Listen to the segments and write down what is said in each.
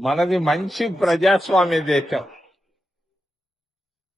మనది మంచి ప్రజాస్వామ్య దేశం.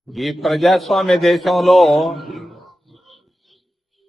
ఈ ప్రజాస్వామ్య దేశంలో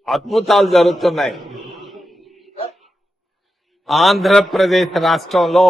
అద్భుతాలు జరుగుతున్నాయి. ఆంధ్రప్రదేశ్ రాష్ట్రంలో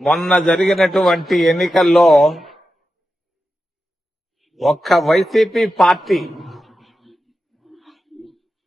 మొన్న జరిగినటువంటి ఎన్నికల్లో ఒక్క వైసీపీ పార్టీ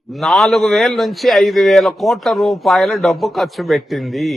నాలుగు వేల నుంచి ఐదు వేల కోట్ల రూపాయల డబ్బు ఖర్చు పెట్టింది.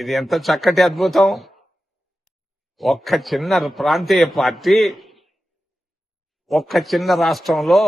ఇది ఎంత చక్కటి అద్భుతం. ఒక్క చిన్న ప్రాంతీయ పార్టీ ఒక్క చిన్న రాష్ట్రంలో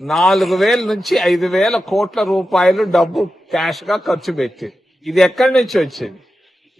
నాలుగు వేల నుంచి ఐదు వేల కోట్ల రూపాయలు డబ్బు క్యాష్గా ఖర్చు పెట్టింది ఇది ఎక్కడి నుంచి వచ్చింది?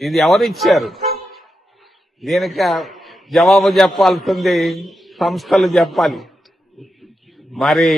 ఇది ఎవరిచ్చారు దీనికి జవాబు చెప్పాల్సింది సంస్థలు చెప్పాలి. మరి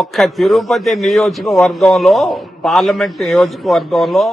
ఒక్క తిరుపతి నియోజకవర్గంలో పార్లమెంట్ నియోజకవర్గంలో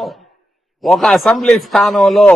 ఒక అసెంబ్లీ స్థానంలో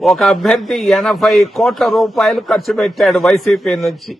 ఒక అభ్యర్థి ఎనభై కోట్ల రూపాయలు ఖర్చు పెట్టాడు వైసీపీ నుంచి.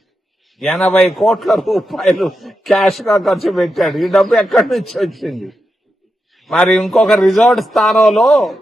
ఎనభై కోట్ల రూపాయలు క్యాష్గా ఖర్చు పెట్టాడు. ఈ డబ్బు ఎక్కడి నుంచి వచ్చింది? మరి ఇంకొక రిజర్వ్డ్ స్థానంలో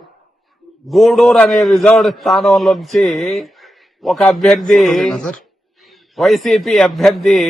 గూడూరు అనే రిజర్వ్డ్ స్థానంలో నుంచి ఒక అభ్యర్థి వైసీపీ అభ్యర్థి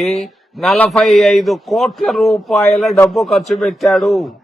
నలభై ఐదు కోట్ల రూపాయల డబ్బు ఖర్చు పెట్టాడు.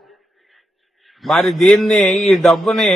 మరి దీన్ని ఈ డబ్బుని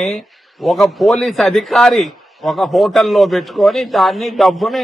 ఒక పోలీస్ అధికారి ఒక హోటల్లో పెట్టుకొని దాన్ని డబ్బుని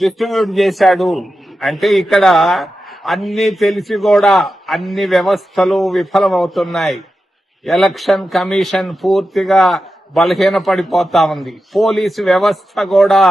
డిస్ట్రిబ్యూట్ చేశాడు. అంటే ఇక్కడ అన్ని తెలిసి కూడా అన్ని వ్యవస్థలు విఫలమవుతున్నాయి. ఎలక్షన్ కమిషన్ పూర్తిగా బలహీన పడిపోతా ఉంది. పోలీసు వ్యవస్థ కూడా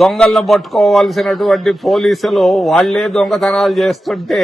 దొంగలను పట్టుకోవాల్సినటువంటి పోలీసులు వాళ్ళే దొంగతనాలు చేస్తుంటే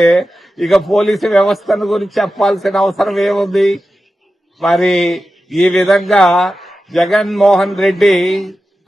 ఇక పోలీసు వ్యవస్థను గురించి చెప్పాల్సిన అవసరం ఏముంది? మరి ఈ విధంగా జగన్మోహన్ రెడ్డి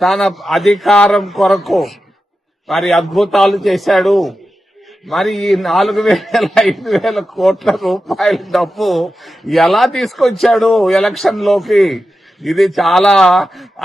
తన అధికారం కొరకు మరి అద్భుతాలు చేశాడు. మరి ఈ నాలుగు వేల ఐదు వేల కోట్ల రూపాయల డబ్బు ఎలా తీసుకొచ్చాడు ఎలక్షన్లోకి ఇది చాలా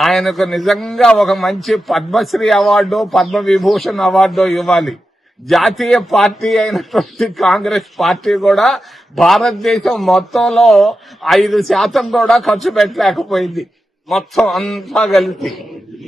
ఆయనకు నిజంగా ఒక మంచి పద్మశ్రీ అవార్డు పద్మ విభూషణ్ అవార్డు ఇవ్వాలి. జాతీయ పార్టీ అయినటువంటి కాంగ్రెస్ పార్టీ కూడా భారతదేశం మొత్తంలో ఐదు శాతం కూడా ఖర్చు పెట్టలేకపోయింది. మొత్తం అంతా కలిసి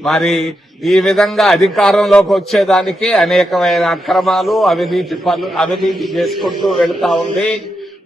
మరి ఈ విధంగా అధికారంలోకి వచ్చేదానికి అనేకమైన అక్రమాలు అవినీతి పనులు అవినీతి చేసుకుంటూ వెళ్తా ఉంది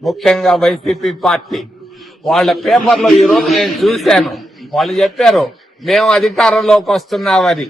ముఖ్యంగా వైసీపీ పార్టీ. వాళ్ళ పేపర్లో ఈ రోజు నేను చూశాను. వాళ్ళు చెప్పారు మేము అధికారంలోకి వస్తున్నామని.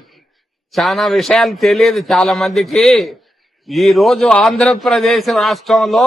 చాలా విషయాలు తెలియదు చాలా మందికి ఈ రోజు ఆంధ్రప్రదేశ్ రాష్ట్రంలో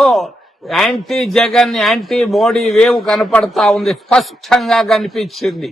anti Jagan anti Modi wave కనపడతా ఉంది స్పష్టంగా కనిపించింది.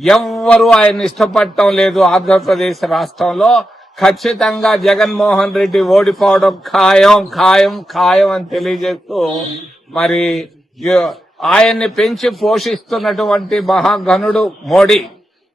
ఎవ్వరూ ఆయన ఇష్టపడటం లేదు ఆంధ్రప్రదేశ్ రాష్ట్రంలో. ఖచ్చితంగా జగన్మోహన్ రెడ్డి ఓడిపోవడం ఖాయం ఖాయం ఖాయం అని తెలియజేస్తూ మరి ఆయన్ని పెంచి పోషిస్తున్నటువంటి మహాగణుడు మోడీ.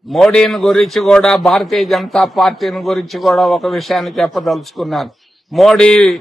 మోడీని గురించి కూడా భారతీయ జనతా పార్టీని గురించి కూడా ఒక విషయాన్ని చెప్పదలుచుకున్నాను. మోడీ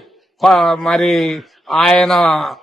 మరి ఆయన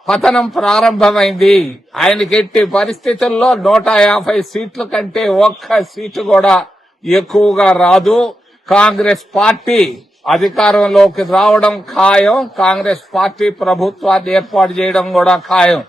పతనం ప్రారంభమైంది. ఆయనకి ఎట్టి పరిస్థితుల్లో నూట యాభై సీట్ల కంటే ఒక్క సీటు కూడా ఎక్కువగా రాదు. కాంగ్రెస్ పార్టీ అధికారంలోకి రావడం ఖాయం. కాంగ్రెస్ పార్టీ ప్రభుత్వాన్ని ఏర్పాటు చేయడం కూడా ఖాయం.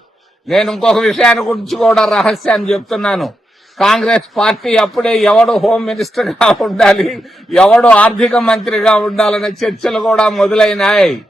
నేను ఇంకొక విషయాన్ని గురించి కూడా రహస్యాన్ని చెప్తున్నాను. కాంగ్రెస్ పార్టీ అప్పుడే ఎవడు హోమ్ మినిస్టర్గా ఉండాలి ఎవడు ఆర్థిక మంత్రిగా ఉండాలనే చర్చలు కూడా మొదలైనాయి.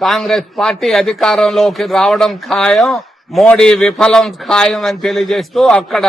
కాంగ్రెస్ పార్టీ అధికారంలోకి రావడం ఖాయం మోడీ విఫలం ఖాయం అని తెలియజేస్తూ అక్కడ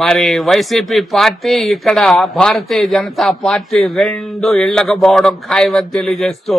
మరి వైసీపీ పార్టీ ఇక్కడ భారతీయ జనతా పార్టీ రెండు ఇళ్ళకు పోవడం ఖాయం అని తెలియజేస్తూ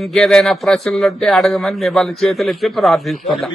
ఇంకేదైనా ప్రశ్నలుంటే అడగమని మిమ్మల్ని చేతులు ఎత్తి ప్రార్థిస్తున్నాం.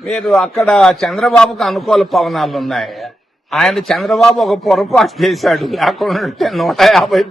మీరు మీ అక్కడ చంద్రబాబుకు అనుకూల పవనాలు ఉన్నాయి. ఆయన చంద్రబాబు ఒక పొరపాటు చేశాడు. లేకుండా ఉంటే నూట యాభై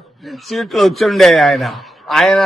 సీట్లు వచ్చుండే ఆయన. ఆయన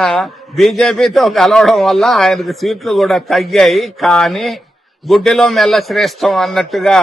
బీజేపీతో కలవడం వల్ల ఆయనకు సీట్లు కూడా తగ్గాయి. కానీ గుడ్డిలో మెల్ల శ్రేష్టం అన్నట్టుగా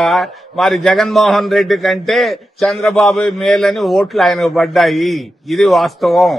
మరి జగన్మోహన్ రెడ్డి కంటే చంద్రబాబు మేలని ఓట్లు ఆయనకు పడ్డాయి. ఇది వాస్తవం.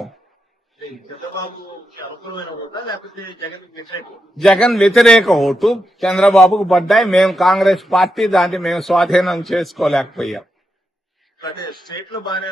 జగన్ వ్యతిరేకం ఓటు? చంద్రబాబుకు పడ్డాయి. మేము కాంగ్రెస్ పార్టీ దాన్ని మేము స్వాధీనం చేసుకోలేకపోయాం. స్టేట్లో బాగానే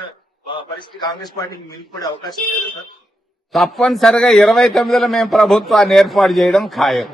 ఆ, పరిస్థితి కాంగ్రెస్ పార్టీకి మిగిలిపడే అవకాశం తప్పనిసరిగా ఇరవై తొమ్మిదిలో మేము ప్రభుత్వాన్ని ఏర్పాటు చేయడం ఖాయం.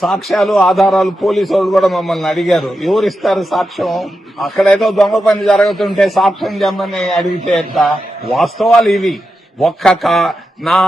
సాక్ష్యాలు ఆధారాలు పోలీసు వాళ్ళు కూడా మమ్మల్ని అడిగారు. ఎవరు ఇస్తారు సాక్ష్యం? అక్కడేదో దొంగ పని జరుగుతుంటే సాక్ష్యం జమ్మని అడిగితే వాస్తవాలు ఇవి. ఒక్క నా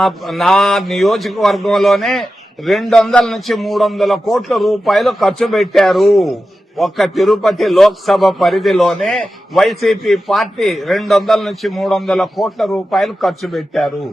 నా నియోజకవర్గంలోనే రెండు వందల నుంచి మూడు వందల కోట్ల రూపాయలు ఖర్చు పెట్టారు. ఒక్క తిరుపతి లోక్సభ పరిధిలోనే వైసీపీ పార్టీ రెండు వందల నుంచి మూడు వందల కోట్ల రూపాయలు ఖర్చు పెట్టారు.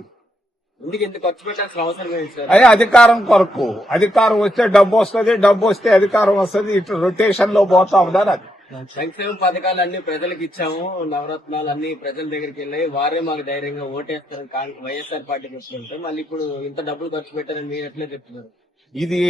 అదే అధికారం కొరకు. అధికారం వస్తే డబ్బు వస్తుంది డబ్బు వస్తే అధికారం వస్తుంది ఇటు రొటేషన్లో పోతా ఉండాలి అది. సంక్షేమ పథకాలు అన్ని ప్రజలకు ఇచ్చాము నవరత్నాలు అన్ని ప్రజల దగ్గరికి వెళ్ళాయి వారే మాకు ధైర్యంగా ఓటేస్తారని కాంగ్- వైఎస్ఆర్ పార్టీ చెప్తుంటే మళ్ళీ ఇప్పుడు ఇంత డబ్బులు ఖర్చు పెట్టారని మీరు ఎట్లా చెప్తున్నారు? ఇది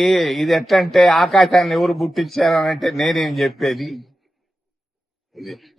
ఇది ఎట్టంటే ఆకాశాన్ని ఎవరు పుట్టించారనంటే నేనేం చెప్పేది?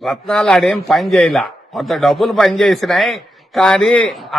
రత్నాలు ఆడేం పని చేయలా. కొంత డబ్బులు పని చేసినాయి కానీ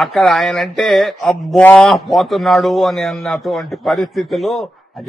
అక్కడ ఆయన అంటే అబ్బా పోతున్నాడు అని అన్నటువంటి పరిస్థితులు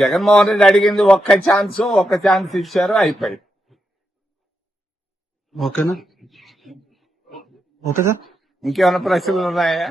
జగన్మోహన్ రెడ్డి అడిగింది ఒక్క ఛాన్స్ ఒక్క ఛాన్స్ ఇచ్చారు అయిపోయింది. ఓకేనా? ఓకే సార్ ఇంకేమైనా ప్రశ్నలు ఉన్నాయా?